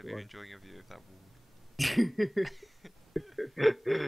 hope you're enjoying your view of that wall.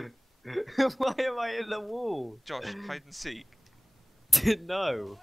Why am I in the wall? Josh, hide and seek. no.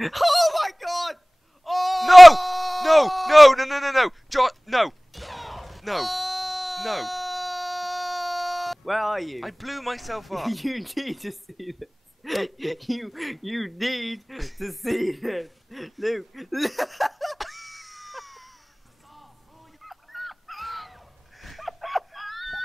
Oh my god! Oh! No! No! No! No! No! No! Josh! No! No! No! Where are you? I blew myself up. you need to see this. You you need to see this, Luke.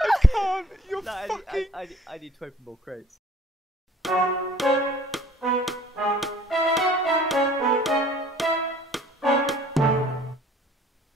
I can't. You're No, I, need, fucking. I, I, need- I need to open more crates.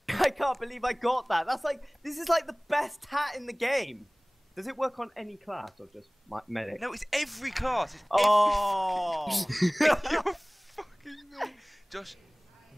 I can't believe I got that. That's like this is like the best hat in the game. Does it work on any class or just my medic? No, it's every class. It's Oh. every... Fucking. no. Josh.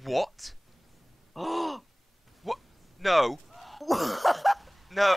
What? Oh. What? No. No.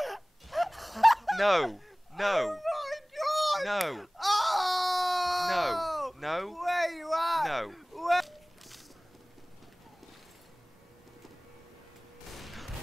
No. No. Oh my god! No. Oh! No. Where you at? No. Where?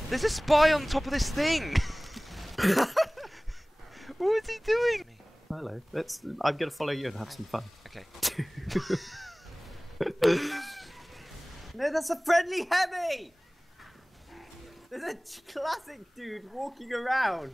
There's a spy on top of this thing. what is he doing? Hello. Let's. I'm gonna follow you and have some fun. Okay. No, that's a friendly heavy. There's a classic dude walking around.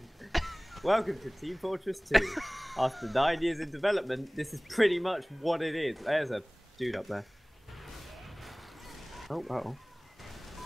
Welcome to Team Fortress 2. After nine years in development, this is pretty much what it is. There's a dude up there. Oh, oh.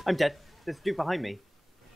I'm dead. There's a dude behind me.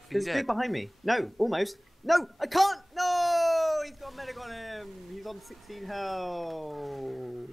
There's a dude behind me. No, almost. No, I can't. No, he's got a medic on him. He's on 16 health.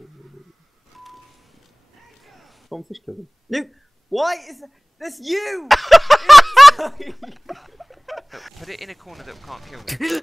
Go on, fish kill him. Luke, why is this you. Put it in a corner that can't kill them.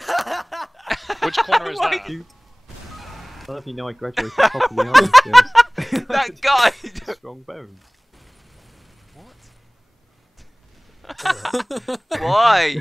Which corner is Why- that? Dude. I don't know if you know I graduated top of the army skills. that guy. Strong bones. what? Why?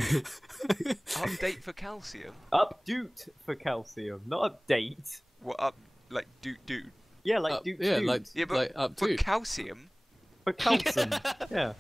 Update for calcium. Updute for calcium, not update. What up? Like dude, dude. Yeah, like Up- Duke yeah, Dude. like Yeah, but like up for to. calcium. For calcium. yeah.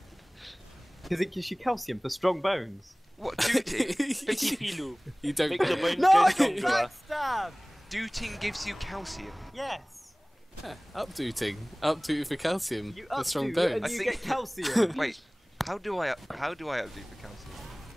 Because it gives you calcium for strong bones. What duting? Petit pilou. you don't Make get the it. brain No, I get got duting gives you calcium. Yes! Yeah, updooting. Updoot for calcium. You for strong bones. and I you think- get calcium. Wait, how do I up, how do I update for calcium?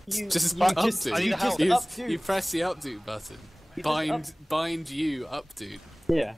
You just you updo. just, I need you help. just you, updo. you press the updo button. You just Bind bind you updo. Yeah.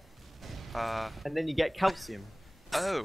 Uh And then you get calcium. oh.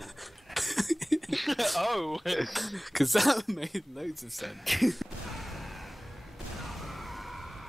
oh. Because that made loads of sense.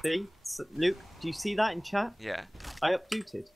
See? S Luke, do you see that in chat? Yeah. I updooted.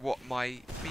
What my me?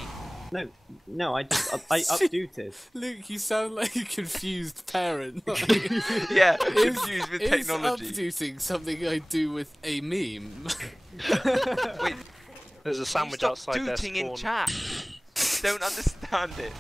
No, no, I just up, I updooted. Luke, you sound like a confused parent. Yeah, Is- confused with is technology. updooting something I do with a meme? Wait, There's a sandwich stop outside their dooting in spawn. chat. Don't understand it.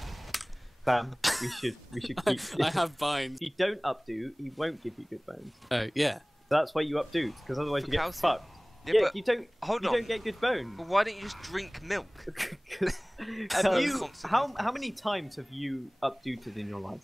Sam, we should we should keep. I have bind. If you don't updo, he won't give you good bones. Oh yeah. So that's why you updo, because otherwise For you get calcium. fucked. Yeah, Yeah, but you don't. hold you on. don't get good bones. But why don't you just drink milk? have you? How how many times have you updooted in your life?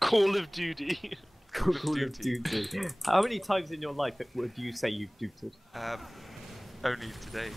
Call of Duty. Call of of Duty. How many times in your life would you say you've dooted? Um, only today.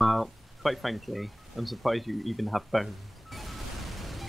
Well, quite frankly, I'm surprised you even have bones.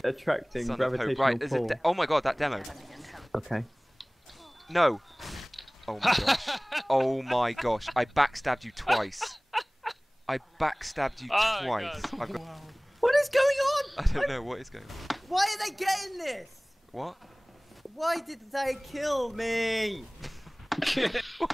Attracting Son gravitational Right, there's a pull. de- oh my god, that demo. okay. No. Oh my gosh. oh my gosh. I backstabbed you twice. I backstabbed you Oh, twice. God. I've got, What is going on? I don't know what is going on. Why are they getting this? What? Why did they kill me?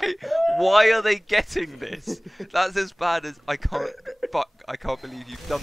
Wait, why are they getting this? That's as bad as I can't. Fuck! I can't believe you've done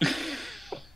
this.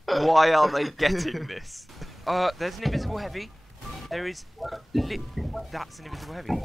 Why are they getting this? Uh, there's an invisible heavy. There is. Li- that's an invisible heavy.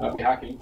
That'd be hacking.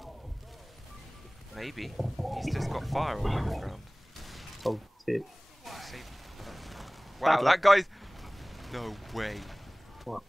Maybe. He's just got fire all over the ground. Oh, tit. Save- Wow, Bad that guy's. No way. What?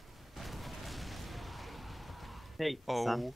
Hey, Oh.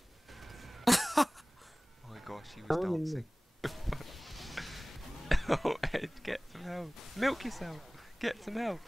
Oh my gosh, he was Oh, dancing. oh, Ed, get some help. Milk yourself. Get some help.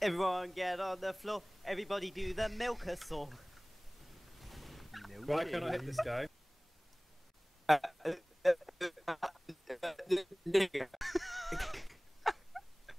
Everyone get on the floor. Everybody do the milker saw. Why can't I hit this guy?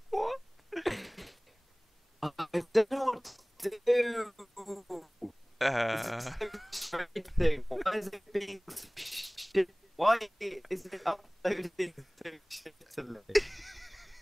What? I don't know what to do. Uh, Everything. Why is it being shit? Why is it uploaded so shittily?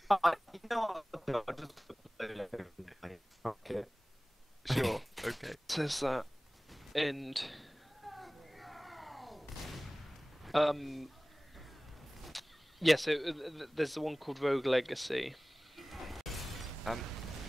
Uh, you know what? I'll just upload it. Okay. sure. Okay. says that end. Um. Yeah, so uh, th- there's the one called Rogue Legacy. Um,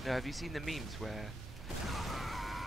no, have you seen the memes where?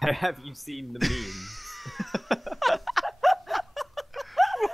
Have you seen the memes?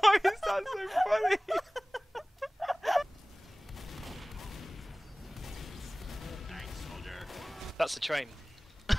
Why is that so funny? That's the train. This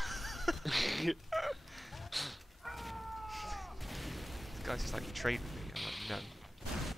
guy's just like, you trade with me. I'm like,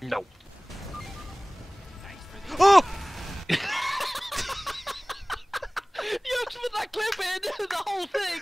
no. No. Oh! you have to put that clip in the whole thing.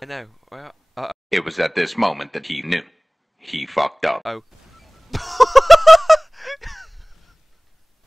I know. Well, uh, It was at this moment that he knew. He fucked up. oh.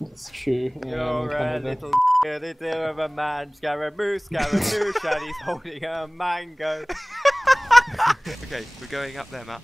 It's true. Yeah, You're a kind of little little of a man, Scaramouche, Scaramouche, and he's holding a mango. okay, we're going up there, Matt.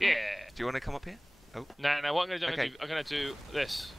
yeah. Do you want to come up here? Oh. No, no. What I'm gonna do? Okay. do, I'm gonna do this.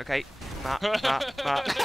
Okay, Matt, Matt, Matt, Matt,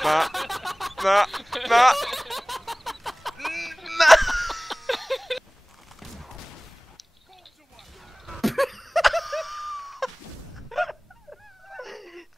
Matt, Matt, Matt.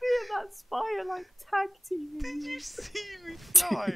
Me and that spy are like tag teaming. Did you see me fly?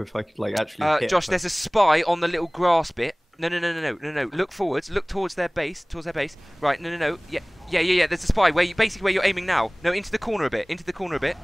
Well, it would help if I could like actually. Uh, Josh, them. there's a spy on the little grass bit. No, no, no, no, no, no, no. Look forwards. Look towards their base. Towards their base. Right. No, no, no. Yeah, yeah, yeah, yeah. There's a spy. Where you basically where you're aiming now. No, into the corner a bit. Into the corner a bit.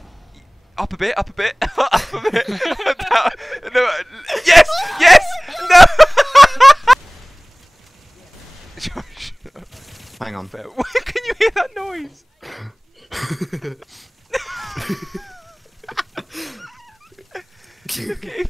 Up a bit. Up a bit. up a bit. Down. no. Yes. Yes. No. Josh. Hang on. Where can you hear that noise? Okay.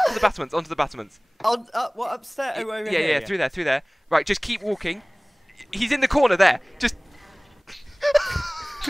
Onto the battlements, onto the battlements. On, uh, what upstairs? Oh, over yeah, here, yeah, through there, through there. Right, just keep walking. He's in the corner there. Just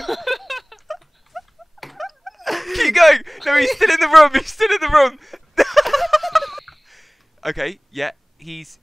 keep going. No, he's still in the room. He's still in the room. okay, yeah, he's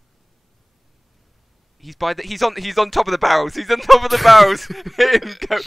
he's by the he's on he's on top of the barrels. He's on top of the barrels. Hit him, go.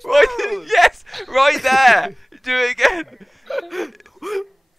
Right, barrels? yes, right there. Do it again.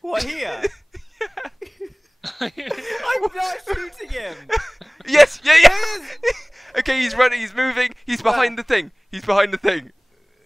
What here? I'm not shooting him. Yes, yeah, yeah. okay, he's running, he's moving, he's behind the thing. He's behind the thing.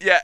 Yeah.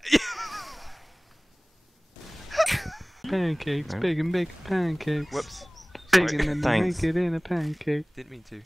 Pancakes, big and big pancakes. Whoops. Big Sorry. and then Thanks. make it in a pancake. Didn't mean to.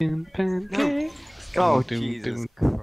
In pancake. Oh, Doom, Jesus doom.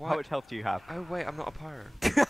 Christ. How What? much health do you have? Oh wait, I'm not a pyro.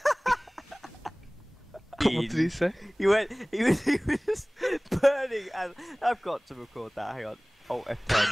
What did he say? He went. He was. He was burning, and I've got to record that. Hang on. Oh, F10.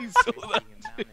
you saw that. too.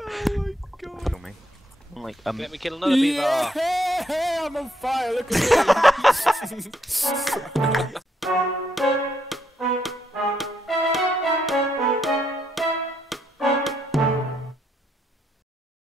oh my god. Kill me. I'm like um. Let me kill another beaver. Yeah, I'm on fire. Look at me.